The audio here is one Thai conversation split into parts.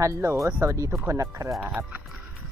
ฮัลโหล สวัสดีทุกคนนะครับ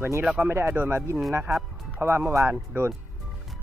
วันนี้เราก็ไม่ได้อาโดนมาบินนะครับ เพราะว่าเมื่อวานโดน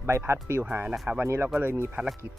ใบพัดปลิวหานะครับ วันนี้เราก็เลยมีภารกิจ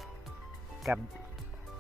กับ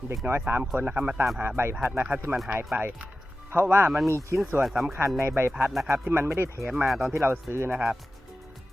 เด็กน้อย 3 คนนะครับ มาตามหาใบพัดนะครับ ที่มันหายไป เพราะว่ามันมีชิ้นส่วนสำคัญในใบพัดนะครับ ที่มันไม่ได้แถมมาตอนที่เราซื้อนะครับ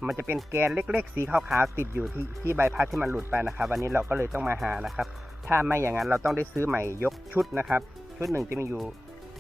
มันจะเป็นแกนเล็ก ๆ สีขาวๆติดอยู่ที่ที่ใบพัดที่มันหลุดไปนะครับ วันนี้เราก็เลยต้องมาหานะครับ ถ้าไม่อย่างนั้นเราต้องได้ซื้อใหม่ยกชุดนะครับ ชุดหนึ่งจะมีอยู่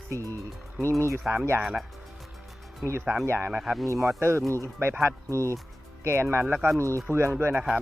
สี่มีมีอยู่สามอย่างนะมีอยู่สามอย่างนะครับ มีมอเตอร์มีใบพัดมีแกนมันแล้วก็มีเฟืองด้วยนะครับ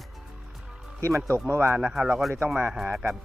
ที่มันตกเมื่อวานนะครับ เราก็เลยต้องมาหากับ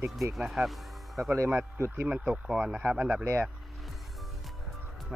เด็กๆนะครับเราก็เลยมาจุดที่มันตกก่อนนะครับ อันดับแรก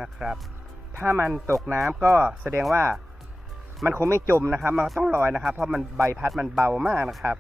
นะครับ ถ้ามันตกน้ำก็แสดงว่ามันคงไม่จมนะครับ มันต้องลอยนะครับ เพราะมันใบพัดมันเบามากนะครับ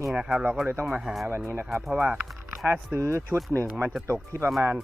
นี่นะครับ เราก็เลยต้องมาหาวันนี้นะครับ เพราะว่า ถ้าซื้อชุดหนึ่งมันจะตกที่ประมาณ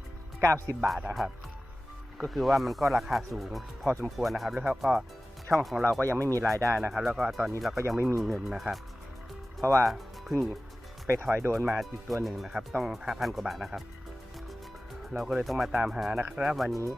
690 บาทนะครับ ก็คือว่ามันก็ราคาสูงพอสมควรนะครับ แล้วก็ช่องของเราก็ยังไม่มีรายได้นะครับ แล้วก็ตอนนี้เราก็ยังไม่มีเงินนะครับ เพราะว่าเพิ่งไปถอยโดนมาอีกตัวหนึ่งนะครับ ต้อง 5,000 กว่าบาทนะครับ เราก็เลยต้องมาตามหานะครับวันนี้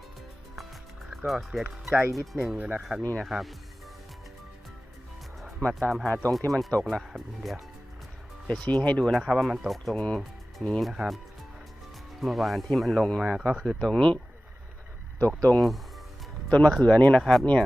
ก็เสียใจนิดหนึ่งอยู่นะครับนี่นะครับ มาตามหาตรงที่มันตกนะครับ เดี๋ยว จะชี้ให้ดูนะครับ ว่ามันตกตรงนี้นะครับ เมื่อวานที่มันลงมาก็คือตรงนี้ ตกตรงต้นมะเขือนี่นะครับ เนี่ย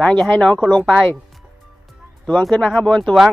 ตังอย่าให้น้องลงไป ตวงขึ้นมาข้างบนตวง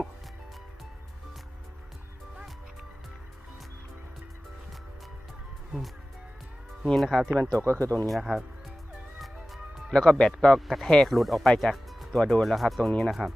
นี่นะครับที่มันตกก็คือตรงนี้นะครับ แล้วก็แบตก็กระแทกหลุดออกไปจากตัวโดนแล้วครับ ตรงนี้นะครับ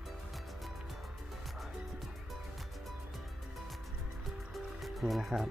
นี่นะครับ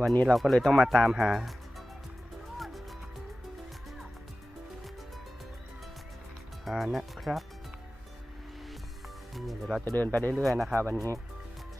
วันนี้เราก็เลยต้องมาตามหา หานะครับเดี๋ยวเราจะเดินไปเรื่อยๆนะครับ วันนี้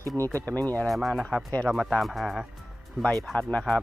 คลิปนี้ก็จะไม่มีอะไรมากนะครับ แค่เรามาตามหาใบพัดนะครับ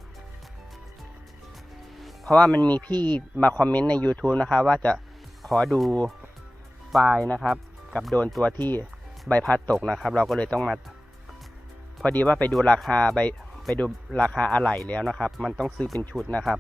เพราะว่ามันมีพี่มาคอมเมนต์ใน YouTube นะครับ ว่าจะขอดูไฟล์นะครับ กับโดนตัวที่ใบพัดตกนะครับ เราก็เลยต้องมา พอดีว่าไปดูราคาใบไปดูราคาอะไหล่แล้วนะครับ มันต้องซื้อเป็นชุดนะครับ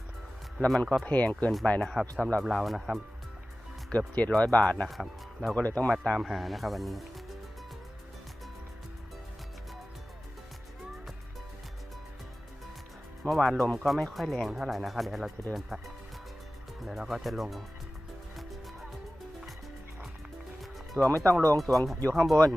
แล้วมันก็แพงเกินไปนะครับสำหรับเรานะครับ เกือบ 700 บาทนะครับ เราก็เลยต้องมาตามหานะครับวันนี้เมื่อวานลมก็ไม่ค่อยแรงเท่าไหร่นะครับ เดี๋ยวเราจะเดินไป เดี๋ยวเราก็จะลงตัวไม่ต้องลงตัวอยู่ข้างบน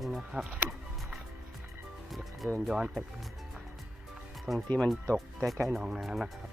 นี่นะครับเดี๋ยวเดินย้อนไปตรงที่มันตกใกล้ๆหนองน้ำนะครับ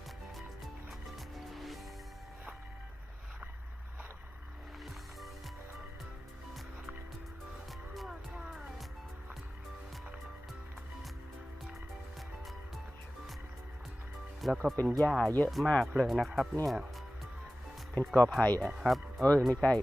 แล้วก็เป็นหญ้าเยอะมากเลยนะครับ เนี่ย เป็นกอไผ่ครับ เอ้ยไม่ใช่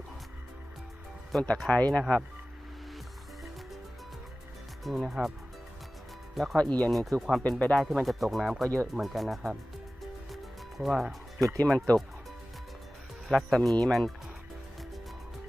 ต้นตะไคร้นะครับ นี่นะครับ แล้วข้ออีกอย่างหนึ่งคือความเป็นไปได้ที่มันจะตกน้ำก็เยอะเหมือนกันนะครับ เพราะว่าจุดที่มันตก รัศมีมัน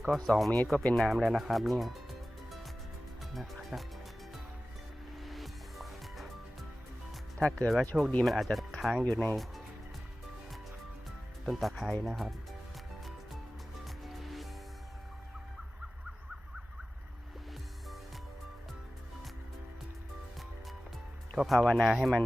ก็สองเมตรก็เป็นน้ำแล้วนะครับเนี่ยนะครับ ถ้าเกิดว่าโชคดีมันอาจจะค้างอยู่ในต้นตะไคร้นะครับ ก็ภาวนาให้มัน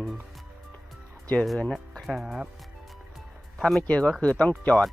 เจอนะครับ ถ้าไม่เจอก็คือต้องจอด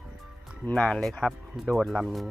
นานเลยครับ โดนลำนี้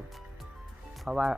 เพราะว่า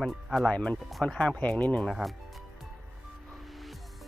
มันอะไหล่มันค่อนข้างแพงนิดหนึ่งนะครับ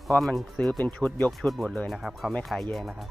เพราะว่ามันซื้อเป็นชุดยกชุดหมดเลยนะครับ เขาไม่ขายแยกนะครับ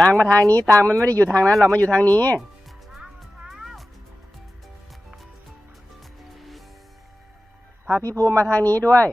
ต่างมาทางนี้ต่างมันไม่ได้อยู่ทางนั้น เรามาอยู่ทางนี้ พาพี่ภูมิมาทางนี้ด้วย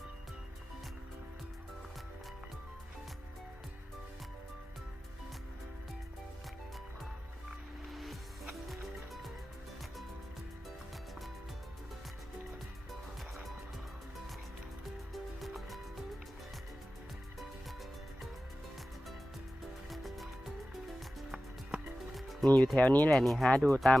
มีอยู่แถวนี้แหละนี่หาดูตาม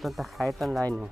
ต้นตะไคร้ต้นอะไรนี่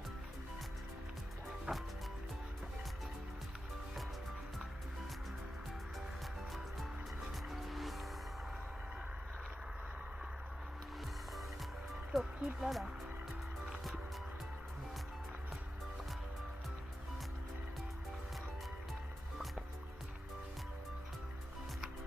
จบคลิปแล้วเหรอ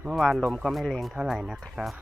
เมื่อวานลมก็ไม่แรงเท่าไหร่นะครับ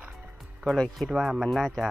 ก็เลยคิดว่ามันน่าจะ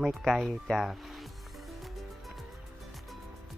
ไม่ไกลจาก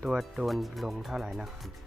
ตัวโดนลงเท่าไหร่นะครับ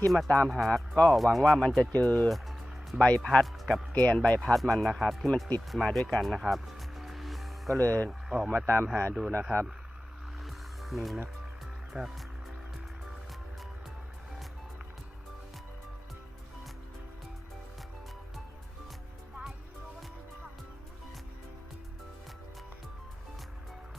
ที่มาตามหาก็หวังว่ามันจะเจอ ใบพัดกับแกนใบพัดมันนะครับ ที่มันติดมาด้วยกันนะครับ ก็เลยออกมาตามหาดูนะครับ นี่นะครับ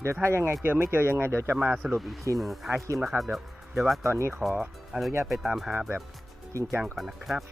เดี๋ยวถ้ายังไงเจอไม่เจอยังไงเดี๋ยวจะมาสรุปอีกทีหนึ่งท้ายคลิปนะครับเดี๋ยวเดี๋ยวว่าตอนนี้ขออนุญาตไปตามหาแบบ จริงจังก่อนนะครับ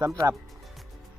สำหรับ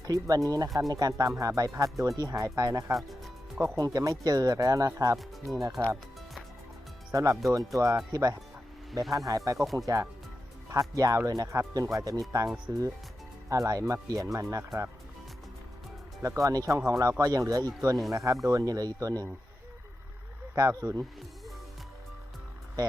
คลิปวันนี้นะครับในการตามหาใบพัดโดนที่หายไปนะครับ ก็คงจะไม่เจอแล้วนะครับนี่นะครับสำหรับโดนตัวที่ใบใบพัดหายไปก็คงจะพักยาวเลยนะครับ จนกว่าจะมีตังค์ซื้ออะไหล่มาเปลี่ยนมันนะครับ แล้วก็ในช่องของเราก็ยังเหลืออีกตัวหนึ่งนะครับ โดนยังเหลืออีกตัวหนึ่ง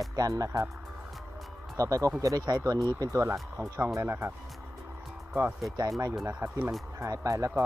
908 กันนะครับ ต่อไปก็คงจะได้ใช้ตัวนี้เป็นตัวหลักของช่องแล้วนะครับ ก็เสียใจมากอยู่นะครับ ที่มันหายไปแล้วก็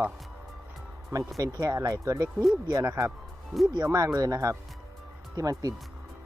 มันเป็นแค่อะไรตัวเล็กนิดเดียวนะครับนิดเดียวมากเลยนะครับ ที่มันติด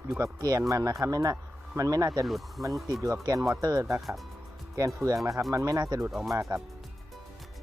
อยู่กับแกนมันนะครับ ไม่น่ามันไม่น่าจะหลุด มันติดอยู่กับแกนมอเตอร์นะครับ แกนเฟืองนะครับ มันไม่น่าจะหลุดออกมากับ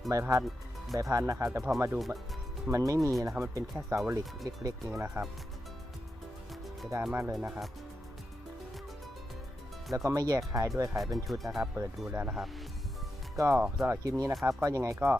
ใบพัดใบพัดนะครับ แต่พอมาดูมันไม่มีนะครับ มันเป็นแค่เสาเหล็กเล็กๆเองนะครับจะได้มากเลยนะครับ แล้วก็ไม่แยกขายด้วยขายเป็นชุดนะครับ เปิดดูแล้วนะครับ ก็สำหรับคลิปนี้นะครับ ก็ยังไงก็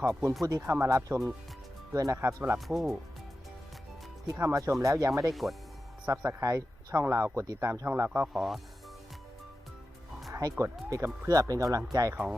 ขอบคุณผู้ที่เข้ามารับชมด้วยนะครับสำหรับผู้ที่เข้ามาชมแล้วยังไม่ได้กด Subscribe ช่องเรากดติดตามช่องเราก็ขอ ให้กดเป็นเพื่อเป็นกำลังใจของ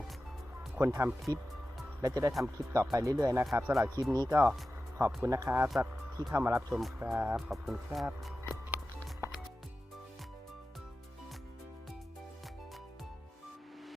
คนทำคลิป และจะได้ทำคลิปต่อไปเรื่อยๆนะครับสำหรับคลิปนี้ก็ขอบคุณนะครับที่เข้ามารับชมครับ ขอบคุณครับ